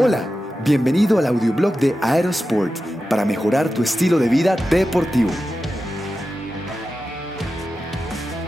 Hola, bienvenido al audioblog de Aerosport para mejorar tu estilo de vida deportivo.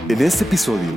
En este episodio,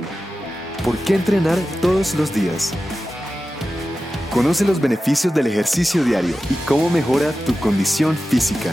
¿por qué entrenar todos los días? Conoce los beneficios del ejercicio diario y cómo mejora tu condición física.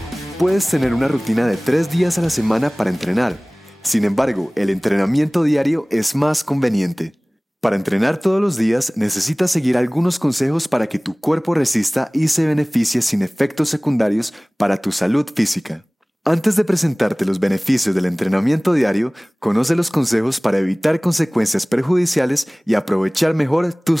Puedes tener una rutina de tres días a la semana para entrenar. Sin embargo, el entrenamiento diario es más conveniente. Para entrenar todos los días necesitas seguir algunos consejos para que tu cuerpo resista y se beneficie sin efectos secundarios para tu salud física. Antes de presentarte los beneficios del entrenamiento diario, conoce los consejos para evitar consecuencias perjudiciales y aprovechar mejor tus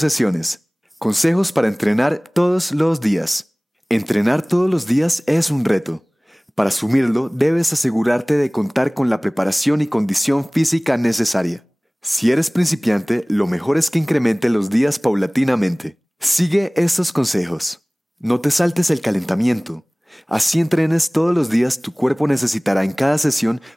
sesiones. Consejos para entrenar todos los días. Entrenar todos los días es un reto. Para asumirlo, debes asegurarte de contar con la preparación y condición física necesaria. Si eres principiante, lo mejor es que incremente los días paulatinamente. Sigue estos consejos. No te saltes el calentamiento. Así entrenes todos los días, tu cuerpo necesitará en cada sesión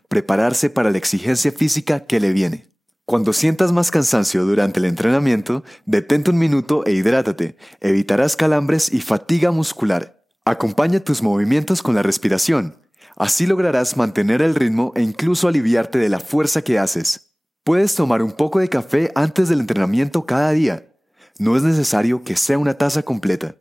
prepararse para la exigencia física que le viene. Cuando sientas más cansancio durante el entrenamiento, detente un minuto e hidrátate. Evitarás calambres y fatiga muscular. Acompaña tus movimientos con la respiración. Así lograrás mantener el ritmo e incluso aliviarte de la fuerza que haces. Puedes tomar un poco de café antes del entrenamiento cada día. No es necesario que sea una taza completa.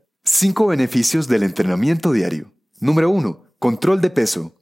5 beneficios del entrenamiento diario. Número 1. Control de peso.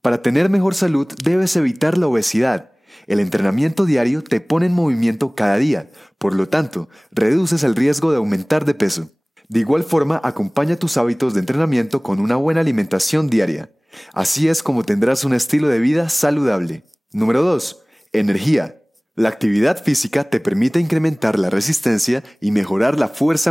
Para tener mejor salud debes evitar la obesidad. El entrenamiento diario te pone en movimiento cada día, por lo tanto, reduces el riesgo de aumentar de peso. De igual forma, acompaña tus hábitos de entrenamiento con una buena alimentación diaria. Así es como tendrás un estilo de vida saludable. Número 2. Energía. La actividad física te permite incrementar la resistencia y mejorar la fuerza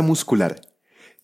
muscular.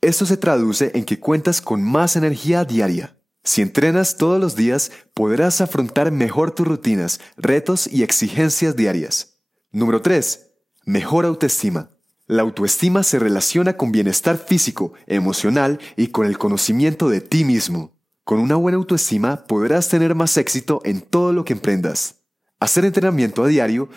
Esto se traduce en que cuentas con más energía diaria. Si entrenas todos los días, podrás afrontar mejor tus rutinas, retos y exigencias diarias. Número 3. Mejor autoestima. La autoestima se relaciona con bienestar físico, emocional y con el conocimiento de ti mismo. Con una buena autoestima podrás tener más éxito en todo lo que emprendas. Hacer entrenamiento a diario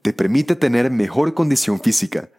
te permite tener mejor condición física,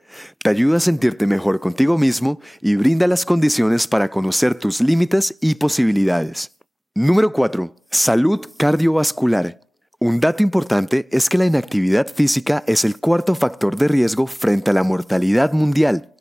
te ayuda a sentirte mejor contigo mismo y brinda las condiciones para conocer tus límites y posibilidades. Número 4. Salud cardiovascular. Un dato importante es que la inactividad física es el cuarto factor de riesgo frente a la mortalidad mundial.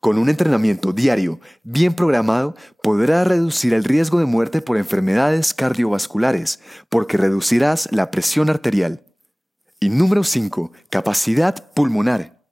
Con un entrenamiento diario bien programado, podrás reducir el riesgo de muerte por enfermedades cardiovasculares, porque reducirás la presión arterial. Y número 5. Capacidad pulmonar.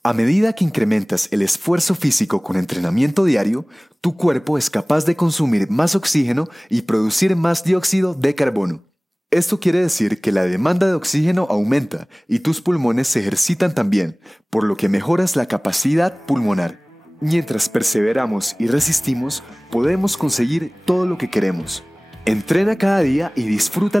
A medida que incrementas el esfuerzo físico con entrenamiento diario, tu cuerpo es capaz de consumir más oxígeno y producir más dióxido de carbono. Esto quiere decir que la demanda de oxígeno aumenta y tus pulmones se ejercitan también, por lo que mejoras la capacidad pulmonar. Mientras perseveramos y resistimos, podemos conseguir todo lo que queremos. Entrena cada día y disfruta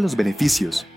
los beneficios.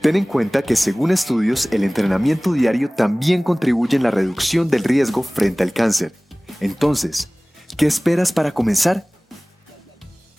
Ten en cuenta que según estudios el entrenamiento diario también contribuye en la reducción del riesgo frente al cáncer. Entonces, ¿qué esperas para comenzar?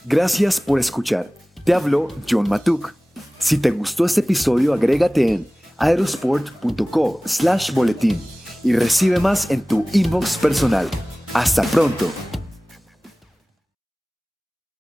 Gracias por escuchar. Te habló John Matuk. Si te gustó este episodio, agrégate en aerosport.co slash boletín y recibe más en tu inbox personal. Hasta pronto.